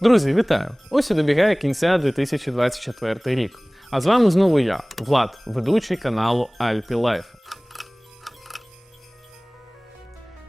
Друзі, вітаю! Ось і добігає кінця 2024 рік. А з вами знову я, Влад, ведучий каналу Alpi Life.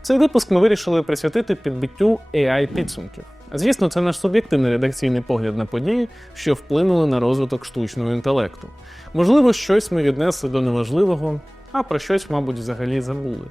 Цей випуск ми вирішили присвятити підбиттю AI підсумків. Звісно, це наш суб'єктивний редакційний погляд на події, що вплинули на розвиток штучного інтелекту. Можливо, щось ми віднесли до неважливого, а про щось, мабуть, взагалі забули.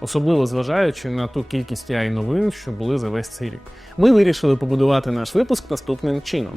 Особливо зважаючи на ту кількість ai новин, що були за весь цей рік. Ми вирішили побудувати наш випуск наступним чином: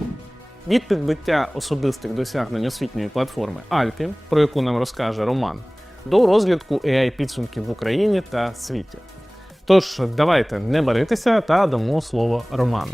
від підбиття особистих досягнень освітньої платформи Альпі, про яку нам розкаже Роман, до розвідку ai підсумків в Україні та світі. Тож, давайте не баритися та дамо слово Роману.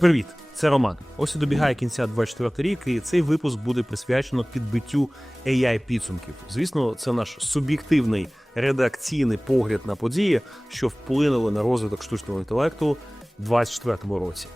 Привіт, це Роман. Ось і добігає кінця 24 рік, і цей випуск буде присвячено підбиттю AI підсумків. Звісно, це наш суб'єктивний редакційний погляд на події, що вплинули на розвиток штучного інтелекту в 24 році.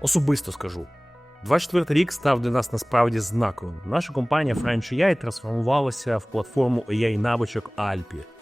Особисто скажу. 24 рік став для нас насправді знаковим. Наша компанія French AI трансформувалася в платформу AI навичок Alpi.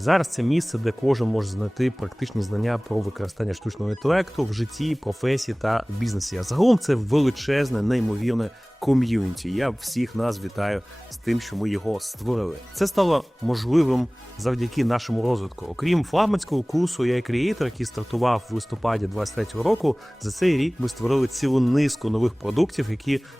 Зараз це місце, де кожен може знайти практичні знання про використання штучного інтелекту в житті, професії та бізнесі. А загалом це величезне, неймовірне ком'юніті. Я всіх нас вітаю з тим, що ми його створили. Це стало можливим завдяки нашому розвитку. Окрім флагманського курсу AI Creator, який стартував в листопаді 23 року. За цей рік ми створили цілу низку нових продуктів, які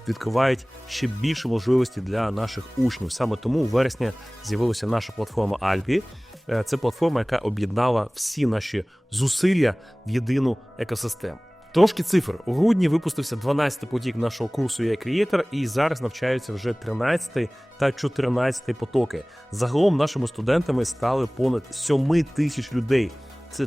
відкривають ще більше можливості для наших учнів. Саме тому у вересні з'явилася наша платформа Alpi. Е, Це платформа, яка об'єднала всі наші зусилля в єдину екосистему. Трошки цифр. У грудні випустився 12-й потік нашого курсу AI Creator, і зараз навчаються вже 13-й та 14-й потоки. Загалом нашими студентами стали понад 7 тисяч людей. Це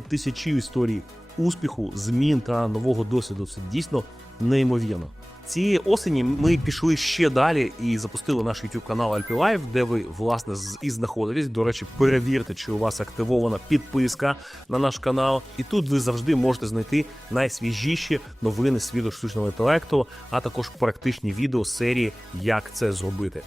тисячі історій успіху, змін та нового досвіду. Це дійсно неймовірно. Цієї осені ми пішли ще далі і запустили наш YouTube канал Life, де ви власне і знаходитесь. До речі, перевірте, чи у вас активована підписка на наш канал. І тут ви завжди можете знайти найсвіжіші новини світу штучного інтелекту, а також практичні відео серії Як це зробити.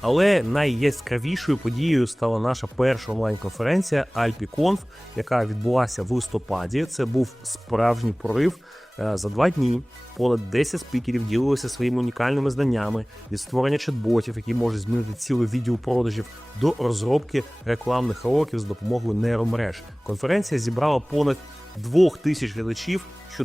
Але найяскравішою подією стала наша перша онлайн-конференція AlpiConf, яка відбулася в листопаді. Це був справжній прорив. Е, За два дні понад 10 спікерів ділилися своїми унікальними знаннями від створення чат-ботів, які можуть змінити ціле відділ продажів, до розробки рекламних роликів з допомогою нейромереж. Конференція зібрала понад двох тисяч глядачів, що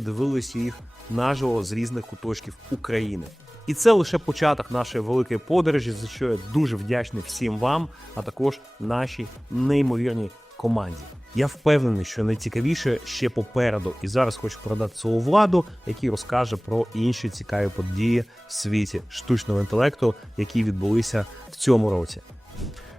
дивилися їх наживо з різних куточків України. І це лише початок нашої великої подорожі, за що я дуже вдячний всім вам, а також нашій неймовірній команді. Я впевнений, що найцікавіше ще попереду, і зараз хочу передати слово владу, який розкаже про інші цікаві події в світі штучного інтелекту, які відбулися в цьому році.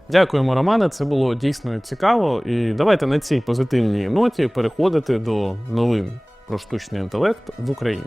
Дякуємо, Романе. Це було дійсно цікаво. І давайте на цій позитивній ноті переходити до новин про штучний інтелект в Україні.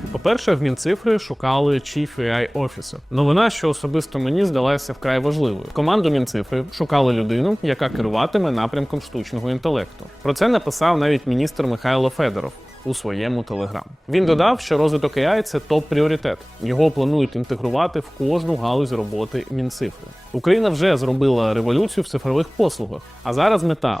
По-перше, в Мінцифри шукали Chief AI Officer. Новина, що особисто мені здалася вкрай важливою. Команду Мінцифри шукали людину, яка керуватиме напрямком штучного інтелекту. Про це написав навіть міністр Михайло Федоров у своєму телеграм. Він додав, що розвиток AI – це топ-пріоритет. Його планують інтегрувати в кожну галузь роботи Мінцифри. Україна вже зробила революцію в цифрових послугах, а зараз мета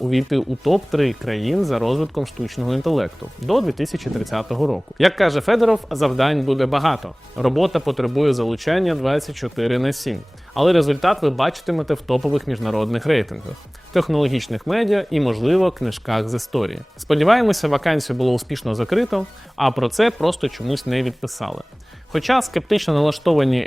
увійти у топ-3 країн за розвитком штучного інтелекту до 2030 року. Як каже Федоров, завдань буде багато. Робота потребує залучання 24 на 7. Але результат ви бачитимете в топових міжнародних рейтингах, технологічних медіа і, можливо, книжках з історії. Сподіваємося, вакансію було успішно закрито, а про це просто чомусь не відписали. Хоча скептично налаштовані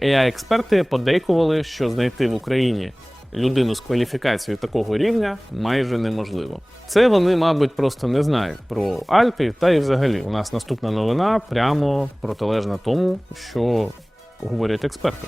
AI-експерти подейкували, що знайти в Україні людину з кваліфікацією такого рівня майже неможливо. Це вони, мабуть, просто не знають про Альпі, та і взагалі у нас наступна новина прямо протилежна тому, що говорять експерти.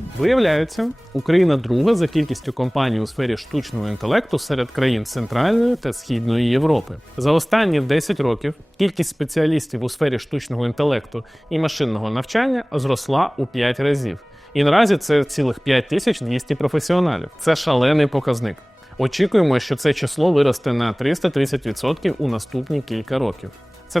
Виявляється, Україна друга за кількістю компаній у сфері штучного інтелекту серед країн Центральної та Східної Європи. За останні 10 років кількість спеціалістів у сфері штучного інтелекту і машинного навчання зросла у 5 разів. І наразі це цілих 5200 професіоналів. Це шалений показник. Очікуємо, що це число виросте на 330% у наступні кілька років. Це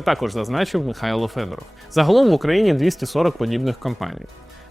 також зазначив Михайло Федоров. Загалом в Україні 240 подібних компаній.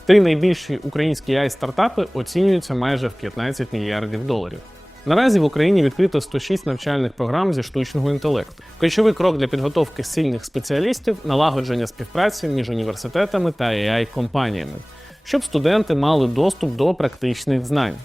Три найбільші українські ai стартапи оцінюються майже в 15 мільярдів доларів. Наразі в Україні відкрито 106 навчальних програм зі штучного інтелекту. Ключовий крок для підготовки сильних спеціалістів налагодження співпраці між університетами та ai компаніями щоб студенти мали доступ до практичних знань.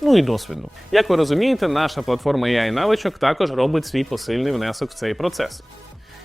Ну і досвіду. Як ви розумієте, наша платформа ai навичок також робить свій посильний внесок в цей процес.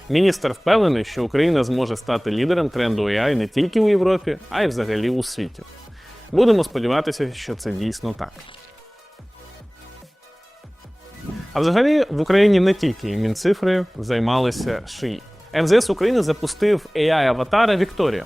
Міністр впевнений, що Україна зможе стати лідером тренду AI не тільки у Європі, а й взагалі у світі. Будемо сподіватися, що це дійсно так. А взагалі в Україні не тільки Мінцифри займалися шиї. МЗС України запустив AI-аватара Вікторія,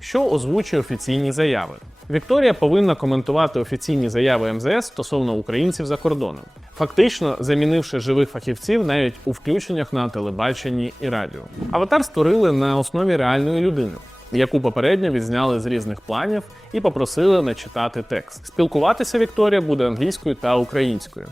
що озвучує офіційні заяви. Вікторія повинна коментувати офіційні заяви МЗС стосовно українців за кордоном, фактично замінивши живих фахівців навіть у включеннях на телебаченні і радіо. Аватар створили на основі реальної людини, яку попередньо відзняли з різних планів і попросили начитати текст. Спілкуватися Вікторія буде англійською та українською.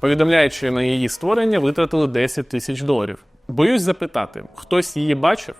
Повідомляючи на її створення, витратили 10 тисяч доларів. Боюсь запитати, хтось її бачив?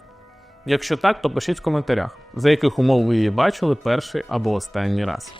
Якщо так, то пишіть в коментарях, за яких умов ви її бачили перший або останній раз.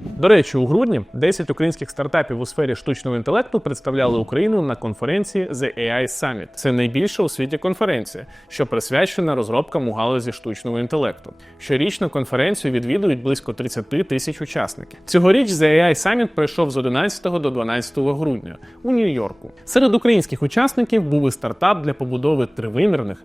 До речі, у грудні 10 українських стартапів у сфері штучного інтелекту представляли Україну на конференції The AI Summit. Це найбільша у світі конференція, що присвячена розробкам у галузі штучного інтелекту. Щорічно конференцію відвідують близько 30 тисяч учасників. Цьогоріч The AI Summit пройшов з 11 до 12 грудня у Нью-Йорку. Серед українських учасників був і стартап для побудови тривимірних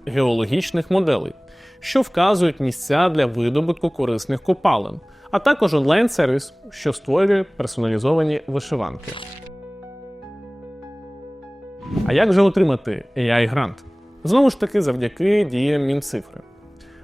геологічних моделей, що вказують місця для видобутку корисних копалин а також онлайн-сервіс, що створює персоналізовані вишиванки. А як же отримати AI-грант? Знову ж таки, завдяки діям Мінцифри.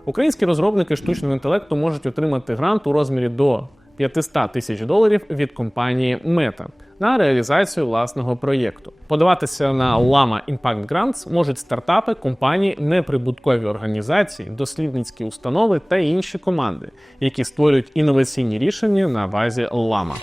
Українські розробники штучного інтелекту можуть отримати грант у розмірі до 500 тисяч доларів від компанії Meta на реалізацію власного проєкту. Подаватися на Lama Impact Grants можуть стартапи, компанії, неприбуткові організації, дослідницькі установи та інші команди, які створюють інноваційні рішення на базі Lama.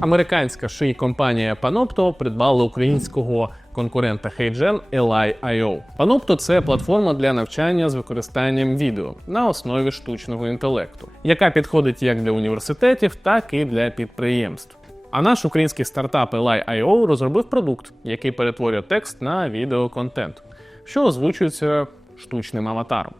Американська шиї компанія Panopto придбала українського конкурента HeyGen Eli.io. Panopto – це платформа для навчання з використанням відео на основі штучного інтелекту, яка підходить як для університетів, так і для підприємств. А наш український стартап Eli.io розробив продукт, який перетворює текст на відеоконтент, що озвучується штучним аватаром.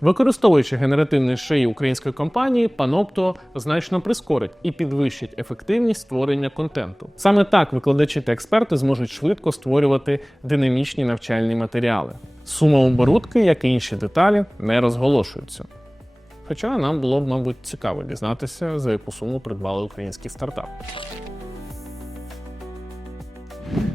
Використовуючи генеративні шиї української компанії, Panopto значно прискорить і підвищить ефективність створення контенту. Саме так викладачі та експерти зможуть швидко створювати динамічні навчальні матеріали. Сума оборудки, як і інші деталі, не розголошуються. Хоча нам було б, мабуть, цікаво дізнатися, за яку суму придбали український стартап.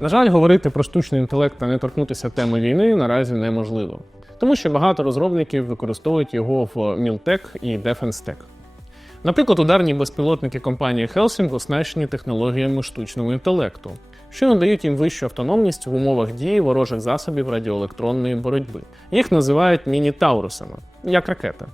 На жаль, говорити про штучний інтелект та не торкнутися теми війни наразі неможливо тому що багато розробників використовують його в Мілтек і DefenseTech. Наприклад, ударні безпілотники компанії Helsing оснащені технологіями штучного інтелекту, що надають їм вищу автономність в умовах дії ворожих засобів радіоелектронної боротьби. Їх називають міні-таурусами, як ракета.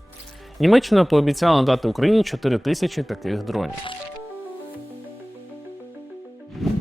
Німеччина пообіцяла надати Україні 4 тисячі таких дронів.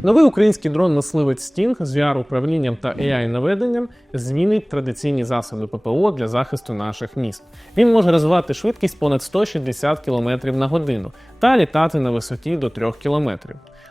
Новий український дрон мисливець Sting з VR-управлінням та AI-наведенням змінить традиційні засоби ППО для захисту наших міст. Він може розвивати швидкість понад 160 км на годину та літати на висоті до 3 км.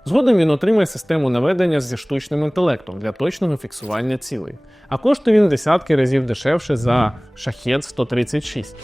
Згодом він отримає систему наведення зі штучним інтелектом для точного фіксування цілей. А коштує він десятки разів дешевше за шахет 136.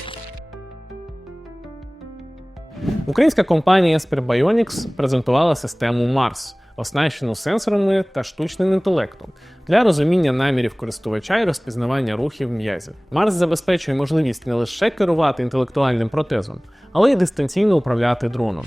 Українська компанія Esper Bionics презентувала систему Mars оснащену сенсорами та штучним інтелектом для розуміння намірів користувача і розпізнавання рухів м'язів. Марс забезпечує можливість не лише керувати інтелектуальним протезом, але й дистанційно управляти дроном.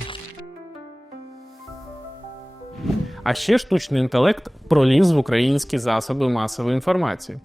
А ще штучний інтелект проліз в українські засоби масової інформації.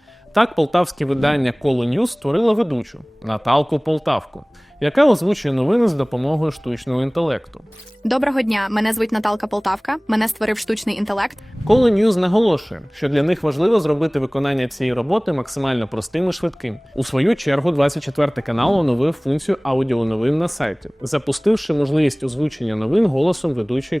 Так, полтавське видання Коло Ньюз створило ведучу Наталку Полтавку, яка озвучує новини з допомогою штучного інтелекту. Доброго дня, мене звуть Наталка Полтавка. Мене створив штучний інтелект. Коло Ньюз наголошує, що для них важливо зробити виконання цієї роботи максимально простим і швидким. У свою чергу, 24 канал оновив функцію аудіоновин на сайті, запустивши можливість озвучення новин голосом ведучої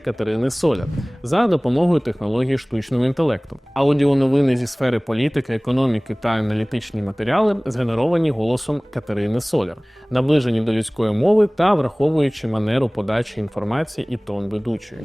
Катерини Соля за допомогою технології штучного інтелекту. Аудіоновини зі сфери політики, економіки та аналітичні матеріали згенеровані голосом Катерини Соляр, наближені до людської мови та враховуючи манеру подачі інформації і тон ведучої.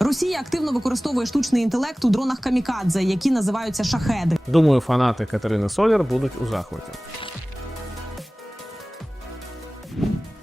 Росія активно використовує штучний інтелект у дронах камікадзе, які називаються шахеди. Думаю, фанати Катерини Соляр будуть у захваті.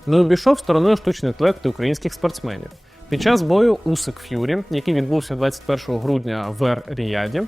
Не обійшов стороною штучний інтелект українських спортсменів. Під час бою Усик Ф'юрі, який відбувся 21 грудня в Ер-Ріяді,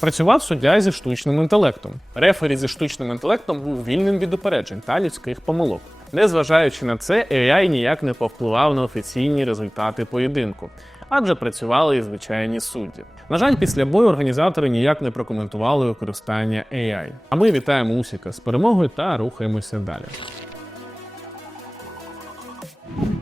працював суддя зі штучним інтелектом. Рефері зі штучним інтелектом був вільним від упереджень та людських помилок. Незважаючи на це, AI ніяк не повпливав на офіційні результати поєдинку, адже працювали і звичайні судді. На жаль, після бою організатори ніяк не прокоментували використання AI. А ми вітаємо Усіка з перемогою та рухаємося далі.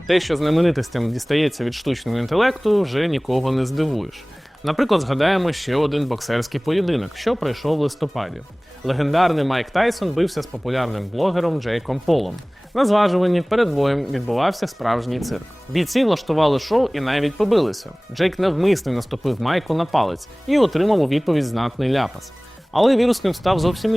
Те, що знаменитостям дістається від штучного інтелекту, вже нікого не здивуєш. Наприклад, згадаємо ще один боксерський поєдинок, що пройшов в листопаді. Легендарний Майк Тайсон бився з популярним блогером Джейком Полом. На зважуванні перед боєм відбувався справжній цирк. Бійці влаштували шоу і навіть побилися. Джейк навмисно наступив Майку на палець і отримав у відповідь знатний ляпас. Але вірусним став зовсім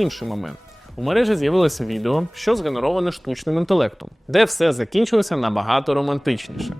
інший момент. У мережі з'явилося відео, що згенероване штучним інтелектом, де все закінчилося набагато романтичніше.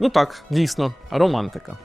Ну так, дійсно, романтика.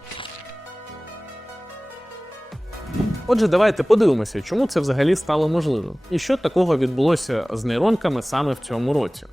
Отже, давайте подивимося, чому це взагалі стало можливим, і що такого відбулося з нейронками саме в цьому році.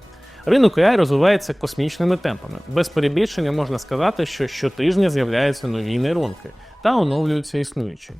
Ринок AI розвивається космічними темпами. Без перебільшення можна сказати, що щотижня з'являються нові нейронки та оновлюються існуючі.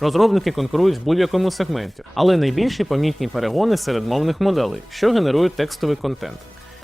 Розробники конкурують в будь-якому сегменті, але найбільші помітні перегони серед мовних моделей, що генерують текстовий контент,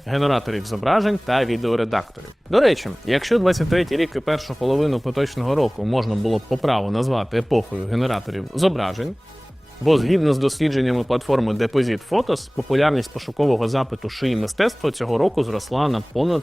генераторів зображень та відеоредакторів. До речі, якщо 23-й рік і першу половину поточного року можна було б по праву назвати епохою генераторів зображень, Бо згідно з дослідженнями платформи Deposit Photos, популярність пошукового запиту шиї мистецтва цього року зросла на понад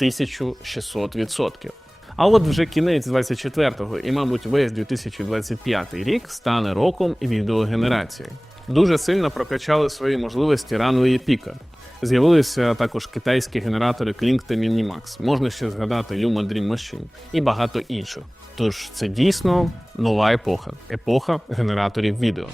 1600%. А от вже кінець 24-го і, мабуть, весь 2025 рік стане роком відеогенерації. Дуже сильно прокачали свої можливості ранвої піка. З'явилися також китайські генератори Klink та Minimax. Можна ще згадати Luma Dream Machine і багато інших. Тож це дійсно нова епоха епоха генераторів відео.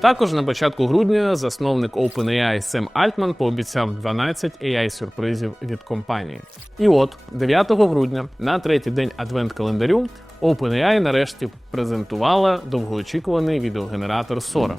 Також на початку грудня засновник OpenAI Сем Альтман пообіцяв 12 AI-сюрпризів від компанії. І от 9 грудня, на третій день адвент-календарю, OpenAI нарешті презентувала довгоочікуваний відеогенератор Sora.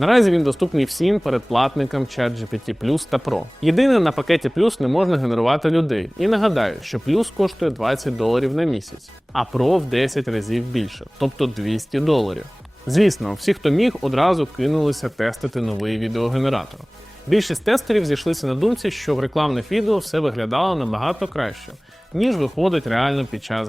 Наразі він доступний всім передплатникам ChatGPT Plus та Pro. Єдине, на пакеті Plus не можна генерувати людей. І нагадаю, що Plus коштує 20 доларів на місяць, а Pro в 10 разів більше, тобто 200 доларів. Звісно, всі, хто міг, одразу кинулися тестити новий відеогенератор. Більшість тестерів зійшлися на думці, що в рекламних відео все виглядало набагато краще, ніж виходить реально під час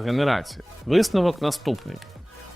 генерації. Висновок наступний.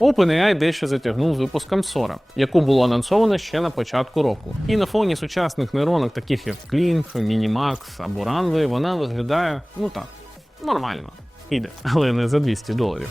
OpenAI дещо затягнув з випуском Sora, яку було анонсовано ще на початку року. І на фоні сучасних нейронок, таких як Kling, Minimax або Runway, вона виглядає, ну так, нормально. Іде, але не за 200 доларів.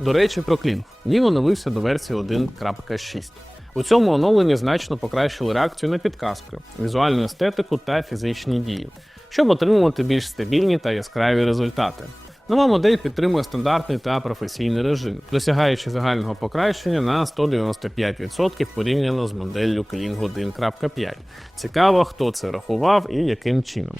До речі, про Kling. Він оновився до версії 1.6. У цьому оновленні значно покращили реакцію на підказки, візуальну естетику та фізичні дії, щоб отримувати більш стабільні та яскраві результати. Нова модель підтримує стандартний та професійний режим, досягаючи загального покращення на 195% порівняно з моделлю Kling 1.5. Цікаво, хто це рахував і яким чином.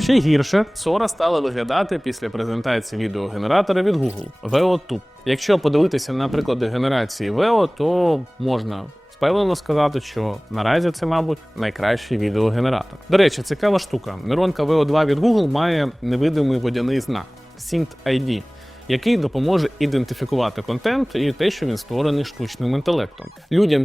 Ще гірше, Sora стала виглядати після презентації відеогенератора від Google Veo 2. Якщо подивитися на приклади генерації Veo, то можна впевнено сказати, що наразі це, мабуть, найкращий відеогенератор. До речі, цікава штука. Нейронка Veo 2 від Google має невидимий водяний знак Synth ID, який допоможе ідентифікувати контент і те, що він створений штучним інтелектом. Людям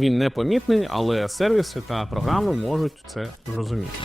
він не помітний, але сервіси та програми можуть це зрозуміти.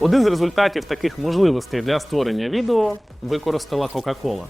Один з результатів таких можливостей для створення відео використала Coca-Cola.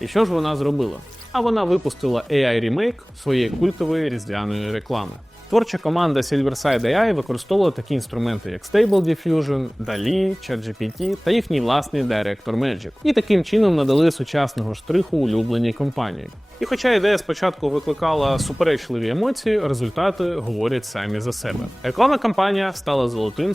І що ж вона зробила? А вона випустила AI ремейк своєї культової різдвяної реклами. Творча команда Silverside AI використовувала такі інструменти, як Stable Diffusion, DALL-E, ChatGPT та їхній власний Director Magic. І таким чином надали сучасного штриху улюбленій компанії. І хоча ідея спочатку викликала суперечливі емоції, результати говорять самі за себе. Рекламна кампанія стала золотим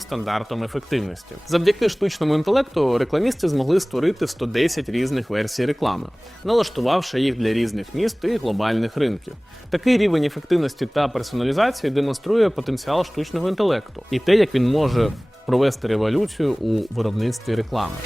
стандартом ефективності. Завдяки штучному інтелекту рекламісти змогли створити 110 різних версій реклами, налаштувавши їх для різних міст і глобальних ринків. Такий рівень ефективності та персоналізації демонструє потенціал штучного інтелекту і те, як він може провести революцію у виробництві реклами.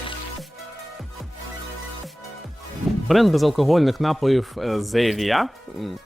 Бренд безалкогольних напоїв е, Zevia,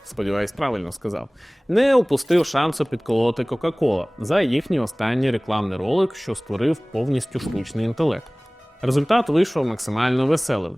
сподіваюсь, правильно сказав, не упустив шансу підколоти Coca-Cola за їхній останній рекламний ролик, що створив повністю штучний інтелект. Результат вийшов максимально веселим.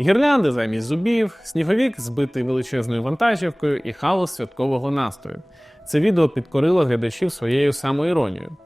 Гірлянди замість зубів, сніговік, збитий величезною вантажівкою і хаос святкового настрою. Це відео підкорило глядачів своєю самоіронією.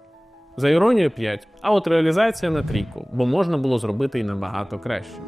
За іронію 5, а от реалізація на трійку, бо можна було зробити і набагато краще.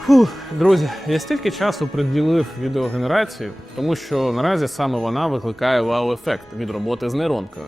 Фух, друзі, я стільки часу приділив відеогенерації, тому що наразі саме вона викликає вау-ефект від роботи з нейронкою,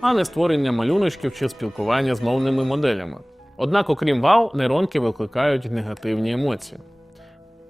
а не створення малюночків чи спілкування з мовними моделями. Однак, окрім вау, нейронки викликають негативні емоції.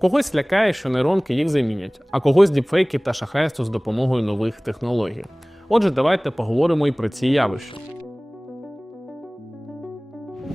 Когось лякає, що нейронки їх замінять, а когось діпфейки та шахрайство з допомогою нових технологій. Отже, давайте поговоримо і про ці явища.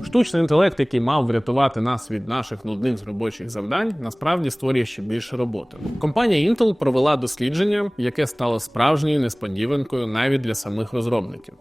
Штучний інтелект, який мав врятувати нас від наших нудних робочих завдань, насправді створює ще більше роботи. Компанія Intel провела дослідження, яке стало справжньою несподіванкою навіть для самих розробників.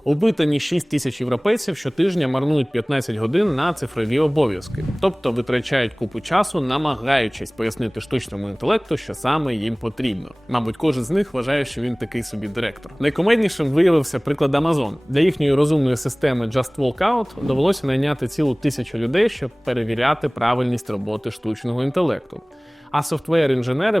Опитані 6 тисяч європейців щотижня марнують 15 годин на цифрові обов'язки, тобто витрачають купу часу, намагаючись пояснити штучному інтелекту, що саме їм потрібно. Мабуть, кожен з них вважає, що він такий собі директор. Найкомеднішим виявився приклад Amazon. Для їхньої розумної системи Just Walk Out довелося найняти цілу тисячу людей, щоб перевіряти правильність роботи штучного інтелекту. А софтвер-інженери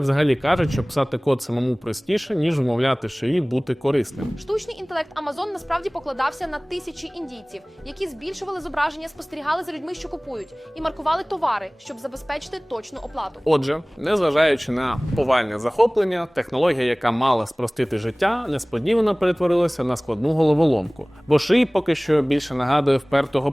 взагалі кажуть, що писати код самому простіше, ніж вмовляти шиї бути корисним. Штучний інтелект Amazon насправді покладався на тисячі індійців, які збільшували зображення, спостерігали за людьми, що купують, і маркували товари, щоб забезпечити точну оплату. Отже, незважаючи на повальне захоплення, технологія, яка мала спростити життя, несподівано перетворилася на складну головоломку. Бо шиї поки що більше нагадує впертого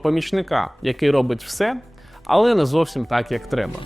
помічника, який робить все, але не зовсім так, як треба.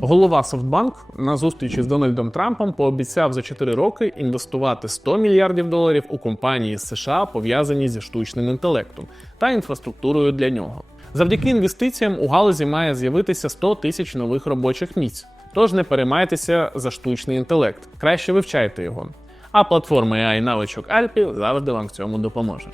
Голова Софтбанк на зустрічі з Дональдом Трампом пообіцяв за 4 роки інвестувати 100 мільярдів доларів у компанії США, пов'язані зі штучним інтелектом та інфраструктурою для нього. Завдяки інвестиціям у галузі має з'явитися 100 тисяч нових робочих місць. Тож не переймайтеся за штучний інтелект, краще вивчайте його. А платформа AI навичок Альпі завжди вам в цьому допоможе.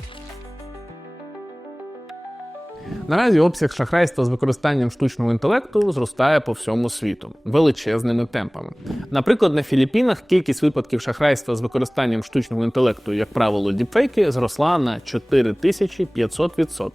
Наразі обсяг шахрайства з використанням штучного інтелекту зростає по всьому світу величезними темпами. Наприклад, на Філіппінах кількість випадків шахрайства з використанням штучного інтелекту, як правило, діпфейки, зросла на 4500%,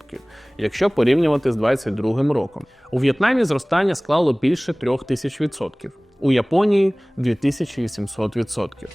якщо порівнювати з 2022 роком. У В'єтнамі зростання склало більше 3000%, у Японії 2800%.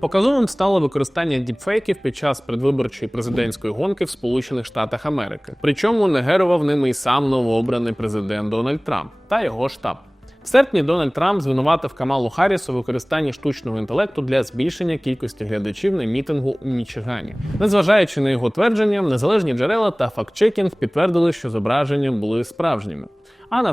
Показовим стало використання діпфейків під час предвиборчої президентської гонки в Сполучених Штатах Америки. Причому не герував ними і сам новообраний президент Дональд Трамп та його штаб. В серпні Дональд Трамп звинуватив Камалу Харріс у використанні штучного інтелекту для збільшення кількості глядачів на мітингу у Мічигані. Незважаючи на його твердження, незалежні джерела та фактчекінг підтвердили, що зображення були справжніми. А на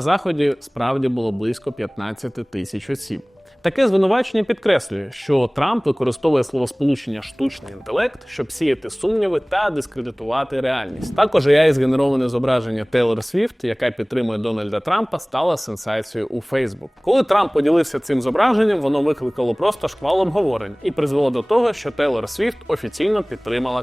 заході справді було близько 15 тисяч осіб. Таке звинувачення підкреслює, що Трамп використовує словосполучення штучний інтелект, щоб сіяти сумніви та дискредитувати реальність. Також AI згенероване зображення Тейлор Свіфт, яка підтримує Дональда Трампа, стала сенсацією у Фейсбук. Коли Трамп поділився цим зображенням, воно викликало просто шквал обговорень і призвело до того, що Тейлор Свіфт офіційно підтримала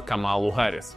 Камалу Гарріс.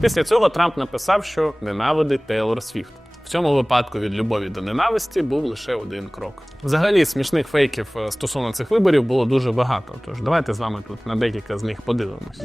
Після цього Трамп написав, що ненавидить Тейлор Свіфт. В цьому випадку від любові до ненависті був лише один крок. Взагалі, смішних фейків е, стосовно цих виборів було дуже багато. Тож давайте з вами тут на декілька з них подивимось.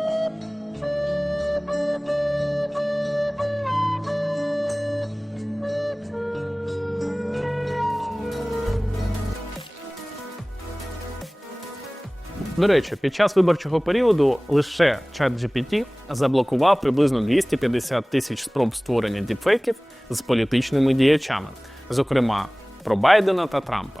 До речі, під час виборчого періоду лише ChatGPT заблокував приблизно 250 тисяч спроб створення діпфейків з політичними діячами, зокрема про Байдена та Трампа.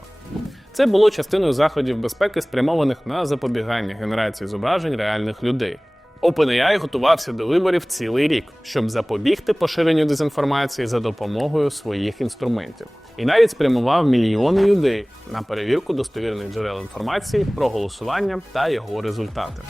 Це було частиною заходів безпеки, спрямованих на запобігання генерації зображень реальних людей. OpenAI готувався до виборів цілий рік, щоб запобігти поширенню дезінформації за допомогою своїх інструментів, і навіть спрямував мільйони людей на перевірку достовірних джерел інформації про голосування та його результати.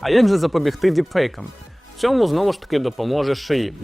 А як же запобігти діпфейкам? В цьому знову ж таки допоможе шиї.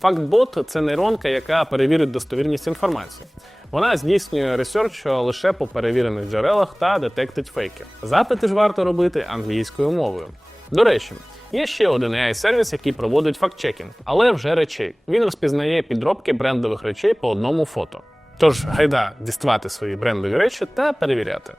Фактбот це нейронка, яка перевірить достовірність інформації. Вона здійснює ресерч лише по перевірених джерелах та детектить фейки. Запити ж варто робити англійською мовою. До речі, є ще один AI-сервіс, який проводить фактчекінг, але вже речей. Він розпізнає підробки брендових речей по одному фото. Тож гайда діставати свої брендові речі та перевіряти,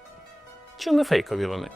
чи не фейкові вони.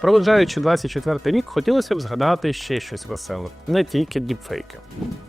Проведжаючи 24 рік, хотілося б згадати ще щось веселе, не тільки діпфейки.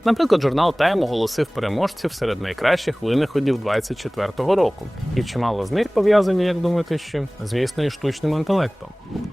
Наприклад, журнал Time оголосив переможців серед найкращих винаходів 24-го року, і чимало з них пов'язані, як думаєте, чим? Звісно, і штучним інтелектом.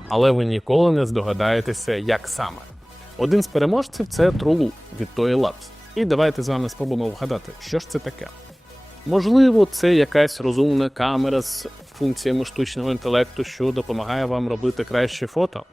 Але ви ніколи не здогадаєтеся, як саме. Один з переможців це Trulu від Toy Labs. І давайте з вами спробуємо вгадати, що ж це таке. Можливо, це якась розумна камера з функціями штучного інтелекту, що допомагає вам робити кращі фото.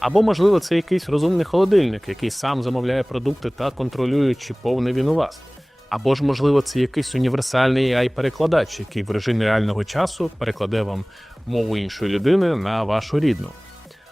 Або, можливо, це якийсь розумний холодильник, який сам замовляє продукти та контролює, чи повний він у вас. Або ж, можливо, це якийсь універсальний AI-перекладач, який в режимі реального часу перекладе вам мову іншої людини на вашу рідну.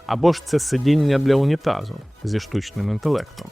Або ж це сидіння для унітазу зі штучним інтелектом.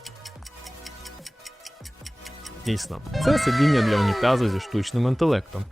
Дійсно, це сидіння для унітазу зі штучним інтелектом.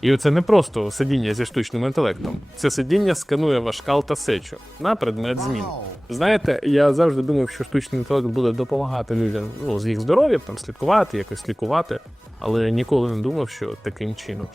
І це не просто сидіння зі штучним інтелектом. Це сидіння сканує ваш кал та сечу на предмет змін. Знаєте, я завжди думав, що штучний інтелект буде допомагати людям ну, з їх здоров'ям, там слідкувати, якось лікувати, але ніколи не думав, що таким чином.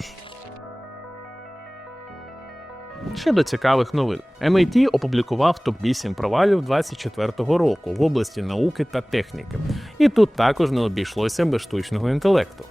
Ще до цікавих новин. MIT опублікував топ-8 провалів 24-го року в області науки та техніки. І тут також не обійшлося без штучного інтелекту.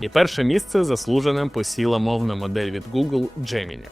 І перше місце заслуженим посіла мовна модель від Google Gemini.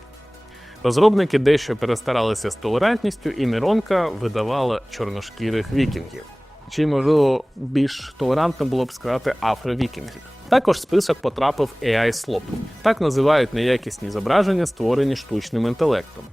Розробники дещо перестаралися з толерантністю, і нейронка видавала чорношкірих вікінгів. Чи, можливо, більш толерантно було б сказати афровікінгів. Також список потрапив AI Slop. Так називають неякісні зображення, створені штучним інтелектом,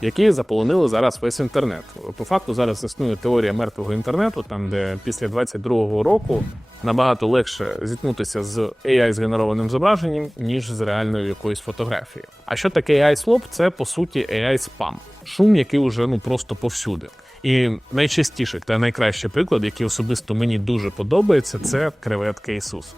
які заполонили зараз весь інтернет. По факту зараз існує теорія мертвого інтернету, там де після 22-го року набагато легше зіткнутися з AI згенерованим зображенням, ніж з реальною якоюсь фотографією. А що таке AI Slop? Це по суті AI спам, шум, який уже ну просто повсюди. І найчастіший та найкращий приклад, який особисто мені дуже подобається, це креветка Ісус.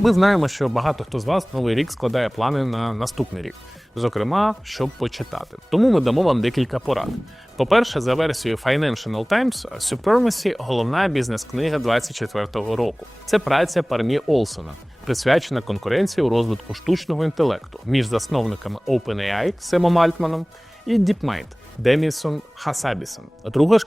Ми знаємо, що багато хто з вас новий рік складає плани на наступний рік, зокрема, щоб почитати. Тому ми дамо вам декілька порад. По-перше, за версією Financial Times, Supremacy – головна бізнес-книга 24-го року. Це праця Пармі Олсона, присвячена конкуренції у розвитку штучного інтелекту між засновниками OpenAI Семом Альтманом і DeepMind Демісом Хасабісом. Друга ж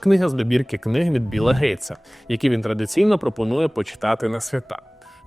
книга з добірки книг від Біла Гейтса, які він традиційно пропонує почитати на свята.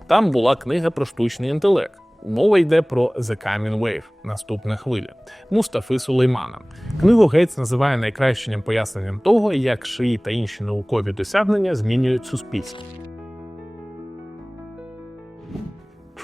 Там була книга про штучний інтелект. Мова йде про The Coming Wave – наступна хвиля Мустафи Сулеймана. Книгу Гейтс називає найкращим поясненням того, як шиї та інші наукові досягнення змінюють суспільство.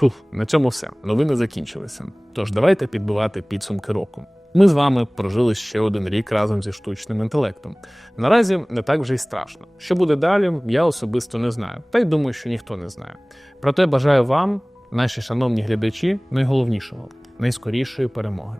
Фух, на цьому все. Новини закінчилися. Тож давайте підбивати підсумки року. Ми з вами прожили ще один рік разом зі штучним інтелектом. Наразі не так вже й страшно. Що буде далі, я особисто не знаю, та й думаю, що ніхто не знає. Проте бажаю вам, наші шановні глядачі, найголовнішого найскорішої перемоги.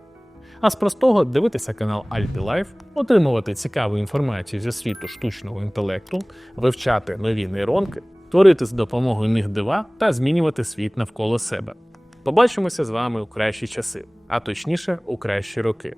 А з простого дивитися канал Alpi Life, отримувати цікаву інформацію зі світу штучного інтелекту, вивчати нові нейронки, творити з допомогою них дива та змінювати світ навколо себе. Побачимося з вами у кращі часи, а точніше у кращі роки.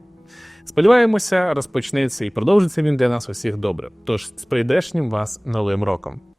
Сподіваємося, розпочнеться і продовжиться він для нас усіх добре. Тож з прийдешнім вас новим роком.